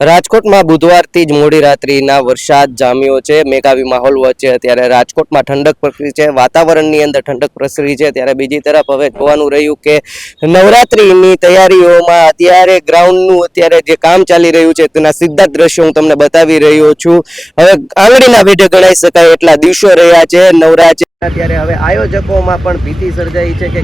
રાજકોટમાં બુધવારથી જ મોડી રાત્રિના વરસાદ જામ્યો છે. મેઘાવી માહોલ વચ્ચે અત્યારે રાજકોટમાં ઠંડક પ્રસરી છે. વાતાવરણની અંદર ઠંડક પ્રસરી છે. ત્યારે બીજી તરફ હવે જોવાનું રહ્યું કે નવરાત્રિની તૈયારીઓમાં અત્યારે ગ્રાઉન્ડનું અત્યારે જે કામ ચાલી રહ્યું છે તેના સીધા દ્રશ્યો હું તમને બતાવી રહ્યો છું. હવે આંગળીના ભેટે ગણાઈ શકાય એટલા દિવસો રહ્યા છે. નવરાત્રિ અત્યારે હવે આયોજકોમાં પણ ભીતિ સર્જાઈ છે કે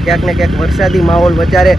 ક્યાંક ને ક્યાંક વરસાદી માહોલ વચારે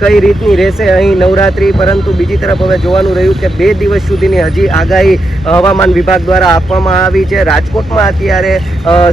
કઈ રીતની રહેશે અહીં નવરાત્રી. પરંતુ બીજી તરફ હવે જોવાનું રહ્યું કે બે દિવસ સુધીની હજી આગાહી હવામાન વિભાગ દ્વારા આપવામાં આવી છે. રાજકોટમાં અત્યારે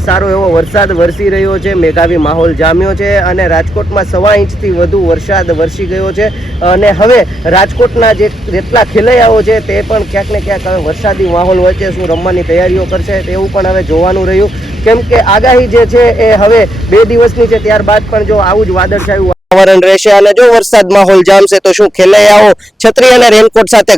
સારો એવો વરસાદ વરસી રહ્યો છે. મેઘાવી માહોલ જામ્યો છે અને રાજકોટમાં સવા ઇંચથી વધુ વરસાદ વરસી ગયો છે. અને હવે રાજકોટના જે, જેટલા ખેલૈયાઓ છે તે પણ ક્યાંક ને ક્યાંક હવે વરસાદી માહોલ વચ્ચે શું રમવાની તૈયારીઓ કરશે તેવું પણ હવે જોવાનું રહ્યું. કેમ કે આગાહી જે છે એ હવે બે દિવસની છે, ત્યારબાદ પણ જો આવું જ વાદળછાયું વાતાવરણ રહેશે અને જો વરસાદ માહોલ જામશે તો શું ખેલૈયાઓ છત્રી અને રેનકોટ સાથે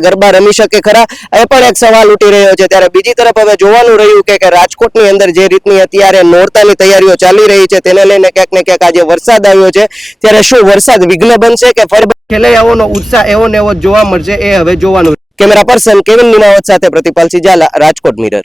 ગરબા રમી શકે ખરા? એ પણ એક સવાલ ઉઠી રહ્યો છે. ત્યારે બીજી તરફ હવે જોવાનું રહ્યું કે રાજકોટની અંદર જે રીતની અત્યારે નોરતાની તૈયારીઓ ચાલી રહી છે તેને લઈને ક્યાંક ને ક્યાંક આજે વરસાદ આવ્યો છે. ત્યારે શું વરસાદ વિઘ્ન બનશે કે ફરી ખેલૈયાઓનો ઉત્સાહ એવો ને એવો જોવા મળશે એ હવે જોવાનું કેમેરા પર્સન કેવિન નિમાવત સાથે પ્રતિપાલ સિજાલા રાજકોટ મિરર.